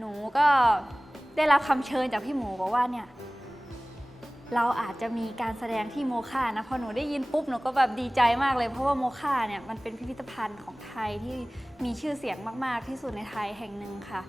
หนูก็ได้รับคำเชิญจากพี่หมูบอกว่าเนี่ย เราอาจจะมีการแสดงที่โมค่านะพอหนูได้ยินปุ๊บหนูก็แบบดีใจมากเลย เพราะว่าโมค่าเนี่ยมันเป็นพิพิธภัณฑ์ของไทยที่มีชื่อเสียงมาก ๆ ที่สุดในไทยแห่งหนึ่งค่ะ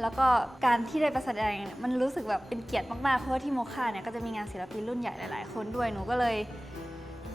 แล้วก็การที่ได้ไปแสดงเนี่ยมันรู้สึกแบบเป็นเกียรติมาก ๆ เพราะว่าที่โมค่าเนี่ยก็จะมีงานศิลปินรุ่นใหญ่หลาย ๆ คนด้วยหนูก็เลย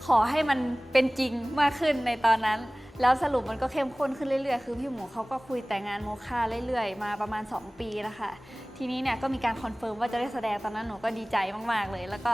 ขอให้มันเป็นจริงมากขึ้นในตอนนั้น แล้วสรุปมันก็เข้มข้นขึ้นเรื่อยๆ คือพี่หมูเขาก็คุยแต่งานโมคาเรื่อยๆ มาประมาณ 2 ปีแล้วค่ะ ทีนี้เนี่ยก็มีการคอนเฟิร์มว่าจะได้แสดงตอนนั้นหนูก็ดีใจมากๆเลย แล้วก็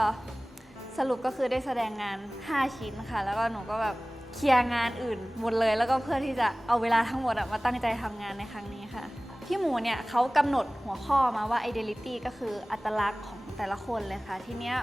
สรุปก็คือได้แสดงงาน 5 ชิ้นค่ะ แล้วก็หนูก็แบบเคลียร์งานอื่นหมดเลย แล้วก็เพื่อที่จะเอาเวลาทั้งหมดมาตั้งใจทำงานในครั้งนี้ค่ะพี่หมูเนี่ยเขากำหนดหัวข้อมาว่า identity ก็คืออัตลักษณ์ของแต่ละคนเลยค่ะ ทีเนี้ย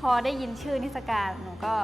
พอได้ยินชื่อนิทรรศการหนูก็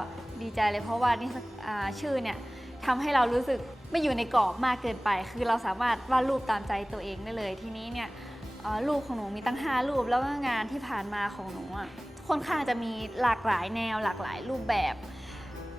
ดีใจเลยเพราะว่านิทรรศอ่าชื่อเนี่ย ทำให้เรารู้สึกไม่อยู่ในกรอบมากเกินไป คือเราสามารถวาดรูปตามใจตัวเองได้เลย ทีนี้เนี่ยรูปของหนูมีตั้ง 5 รูป แล้วก็งานที่ผ่านมาของหนูอะค่อนข้างจะมีหลากหลายแนวหลากหลายรูปแบบ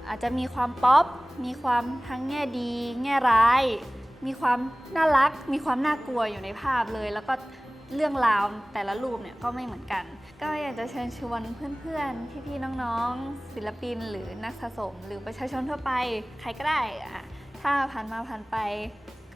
อาจจะมีความป๊อปมีความทั้งแง่ดี แง่ร้าย มีความน่ารัก มีความน่ากลัวอยู่ในภาพเลย แล้วก็ เรื่องราวแต่ละรูปเนี่ยก็ไม่เหมือนกัน ก็อยากจะเชิญชวนเพื่อนๆ พี่ๆ น้องๆ ศิลปิน หรือนักสะสม หรือประชาชนทั่วไป ใครก็ได้อะถ้าผ่านมาผ่านไป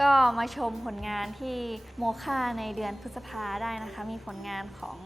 ก็มาชมผลงานที่โมค่าในเดือนพฤษภาได้นะคะ มีผลงานของ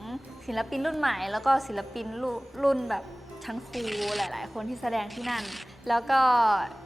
ศิลปินรุ่นใหม่ แล้วก็ศิลปินรุ่นรุ่นแบบชั้นครูหลาย ๆ คนที่แสดงที่นั่น แล้วก็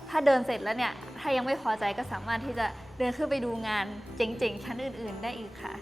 ถ้าเดินเสร็จแล้วเนี่ย ถ้ายังไม่พอใจก็สามารถที่จะเดินขึ้นไปดูงานเจ๋งๆ ชั้นอื่น ๆ ได้อีกค่ะ